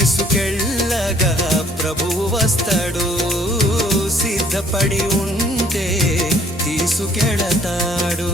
తీసుకెళ్ళగా ప్రభువు వస్తాడు. సిద్ధపడి ఉంటే తీసుకెళతాడు.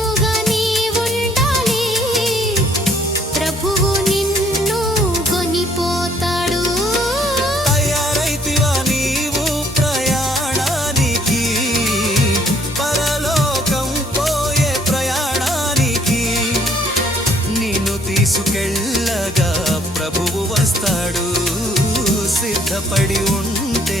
సిద్ధపడి ఉంటే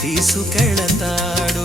తీసుకెళతాడు.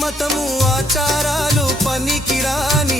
మతము ఆచారాలు పనికిరాని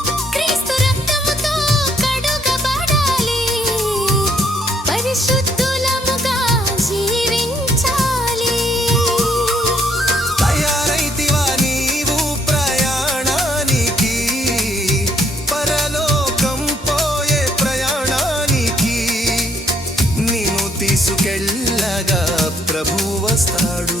మెల్లగా ప్రభు వస్తాడు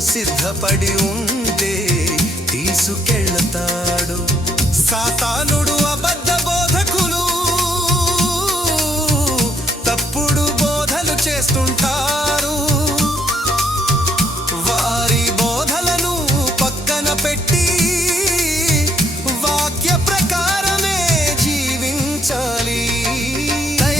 సిద్ధపడి ఉంటే తీసుకెళ్తాడు.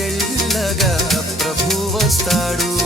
మెల్లగా ప్రభు వస్తాడు.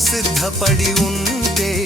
సిద్ధపడి ఉంటే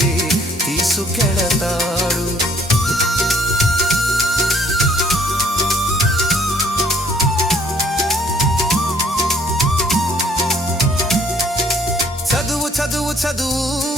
తీసుకెళతాడు. చదువు చదువు చదువు.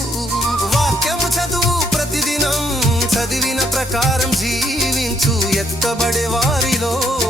వాక్యము చదువు. ప్రతిదినం చదివిన ప్రకారం జీవించు. ఎత్తబడే వారిలో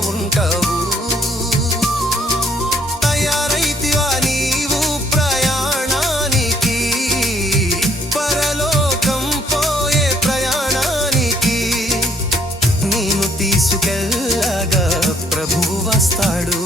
నేను తీసుకెళ్ళగా ప్రభు వస్తాడు.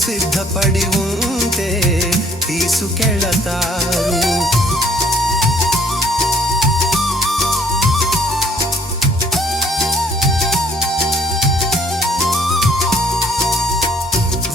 సిద్ధపడి ఉంటే తీసుకెళతాడు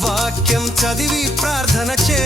వాక్యం చదివి ప్రార్థన చే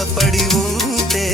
సిద్ధపడి ఉంటే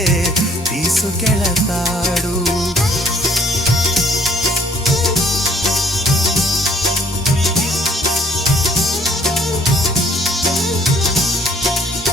తీసుకెళతాడు.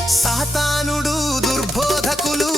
సాతానుడు దుర్బోధకులు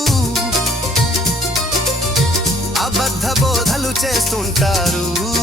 అబద్ధ బోధలు చేస్తుంటారు.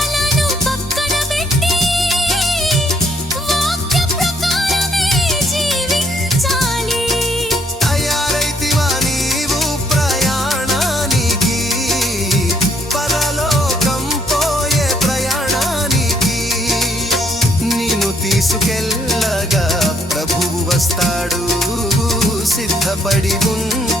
సిద్ధపడి ఉంది